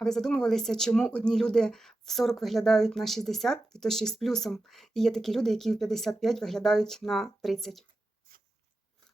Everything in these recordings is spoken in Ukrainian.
А ви задумувалися, чому одні люди в 40 виглядають на 60, і то ще й з плюсом, і є такі люди, які в 55 виглядають на 30?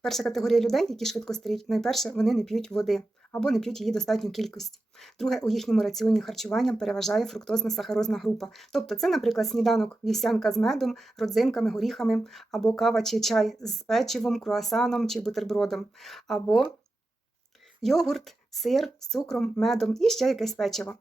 Перша категорія людей, які швидко старіють, найперше, вони не п'ють води або не п'ють її достатню кількість. Друге, у їхньому раціоні харчування переважає фруктозно-сахарозна група. Тобто це, наприклад, сніданок вівсянка з медом, родзинками, горіхами, або кава чи чай з печивом, круасаном чи бутербродом, або йогурт, сир з цукром, медом і ще якесь печиво.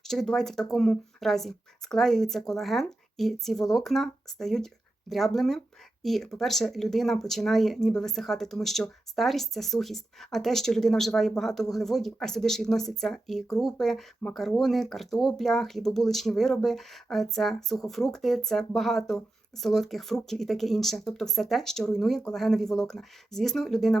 Що відбувається в такому разі? Склеюється колаген, і ці волокна стають дряблими. І, по-перше, людина починає ніби висихати, тому що старість це сухість. А те, що людина вживає багато вуглеводів, а сюди ж відносяться і крупи, макарони, картопля, хлібобулочні вироби, е, це сухофрукти, це багато солодких фруктів і таке інше. Тобто все те, що руйнує колагенові волокна. Звісно, людина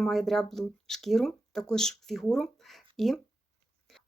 має дряблу шкіру, також фігуру і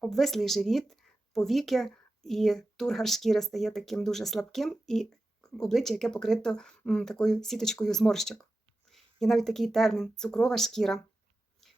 обвислий живіт, повіки, і тургар шкіри стає таким дуже слабким, і обличчя, яке покрито такою сіточкою зморщок. Є навіть такий термін цукрова шкіра.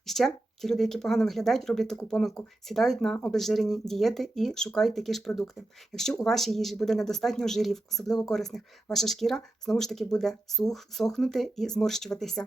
І ще ті люди, які погано виглядають, роблять таку помилку, сідають на обезжирені дієти і шукають такі ж продукти. Якщо у вашій їжі буде недостатньо жирів, особливо корисних, ваша шкіра знову ж таки буде сух, сохнути і зморщуватися.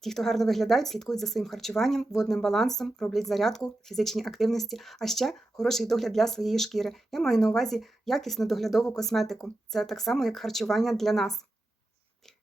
Ті, хто гарно виглядають, слідкують за своїм харчуванням, водним балансом, роблять зарядку, фізичні активності, а ще хороший догляд для своєї шкіри. Я маю на увазі якісну доглядову косметику. Це так само, як харчування для нас.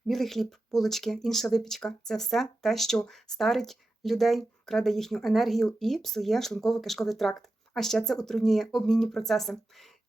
Білий хліб, булочки, інша випічка це все те, що старить людей, краде їхню енергію і псує шлунково-кишковий тракт. А ще це утруднює обмінні процеси.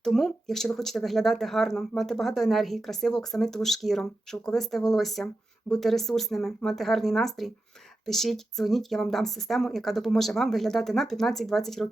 Тому, якщо ви хочете виглядати гарно, мати багато енергії, красиву оксамитову шкіру, шовковисте волосся, бути ресурсними, мати гарний настрій, пишіть, дзвоніть, я вам дам систему, яка допоможе вам виглядати на 15-20 років.